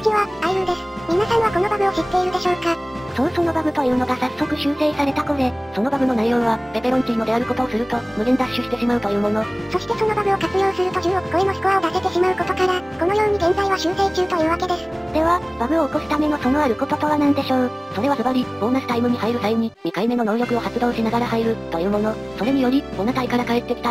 にちは、アイルーです。皆さんはこのバグを知っているでしょうか？そうそのバグというのが早速修正されたこれ。そのバグの内容は、ペペロンチーノであることをすると、無限ダッシュしてしまうというもの。そしてそのバグを活用すると10億超えのスコアを出せてしまうことから、このように現在は修正中というわけです。では、バグを起こすためのそのあることとは何でしょう？それはズバリ、ボーナスタイムに入る際に、2回目の能力を発動しながら入る、というもの。それにより、ボナタイから帰ってきた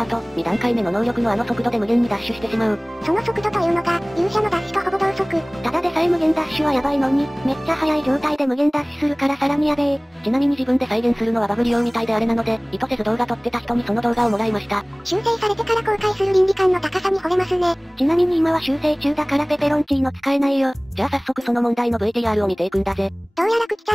後、2段階目の能力のあの速度で無限にダッシュしてしまう。その速度というのが、勇者のダッシュとほぼ同速。ただでさえ無限ダッシュはやばいのに、めっちゃ速い状態で無限ダッシュするからさらにやべえ。ちなみに自分で再現するのはバグ利用みたいであれなので、意図せず動画撮ってた人にその動画をもらいました。修正されてから公開する倫理観の高さに惚れますね。ちなみに今は修正中だからペペロンチーノ使えないよ。じゃあ早速その問題の VTR を見ていくんだぜ。どうやら口チャ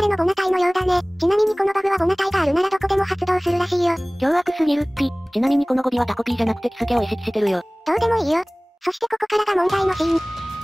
レのボナタイのようだね。ちなみにこのバグはボナタイがあるならどこでも発動するらしいよ。凶悪すぎるっぴ。ちなみにこの語尾はタコピーじゃなくてキスケを意識してるよ。どうでもいいよ。そしてここからが問題のシーン。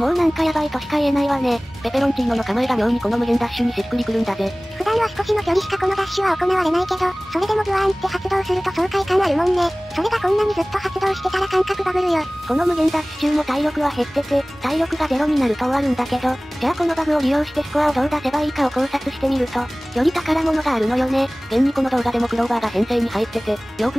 もうなんかやばいとしか言えないわね。ペペロンチーノの構えが妙にこの無限ダッシュにしっくりくるんだぜ。普段は少しの距離しかこのダッシュは行われないけど、それでもブワーンって発動すると爽快感あるもんね。それがこんなにずっと発動してたら感覚バグるよ。この無限ダッシュ中も体力は減ってて、体力がゼロになると終わるんだけど、じゃあこのバグを利用してスコアをどう出せばいいかを考察してみると、より宝物があるのよね。現にこの動画でもクローバーが編成に入ってて、よく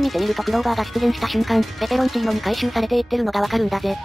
見てみるとクローバーが出現した瞬間、ペペロンチーノに回収されていってるのがわかるんだぜ。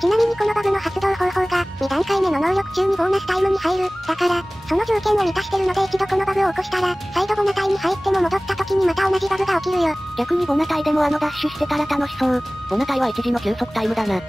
ちなみにこのバグの発動方法が、2段階目の能力中にボーナスタイムに入る。だから、その条件を満たしてるので一度このバグを起こしたら、再度ボナタイに入っても戻った時にまた同じバグが起きるよ。逆にボナタイでもあのダッシュしてたら楽しそう。ボナタイは一時の休息タイムだな。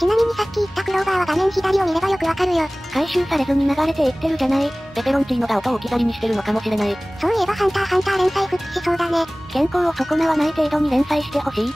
ちなみにさっき言ったクローバーは画面左を見ればよくわかるよ。回収されずに流れていってるじゃない？ペペロンチーノが音を置き去りにしてるのかもしれない。そういえばハンターハンター連載復帰しそうだね。健康を損なわない程度に連載してほしい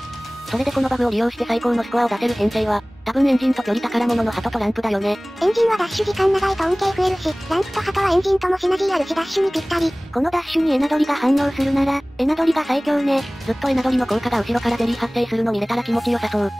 それでこのバグを利用して最高のスコアを出せる編成は、多分エンジンと距離宝物の鳩とランプだよね。エンジンはダッシュ時間長いと恩恵増えるし、ランプと鳩はエンジンともシナジーあるしダッシュにぴったり。このダッシュにエナドリが反応するなら、エナドリが最強ね。ずっとエナドリの効果が後ろからゼリー発生するの見れたら気持ちよさそう。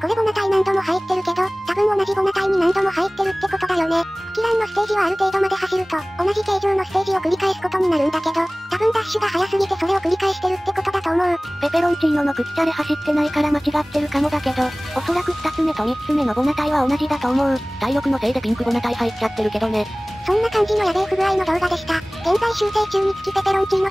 これボナタイ何度も入ってるけど、多分同じボナタイに何度も入ってるってことだよね。キランのステージはある程度まで走ると、同じ形状のステージを繰り返すことになるんだけど、多分ダッシュが速すぎてそれを繰り返してるってこと思う。ペペロンチーノの口チャレ走ってないから間違ってるかもだけど、おそらく2つ目と3つ目のボナタイは同じだと思う。体力のせいでピンクボナタイ入っちゃってるけどね。そんな感じのやべえ不具合の動画でした。現在修正中につきペペロンチーノ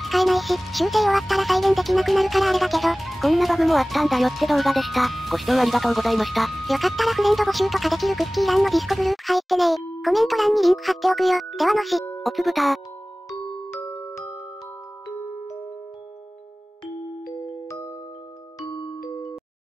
使えないし、修正終わったら再現できなくなるからあれだけど、こんなバグもあったんだよって動画でした。ご視聴ありがとうございました。よかったらフレンド募集とかできるクッキーランのディスコグループ入ってねコメント欄にリンク貼っておくよ。ではのし。おつぶたー。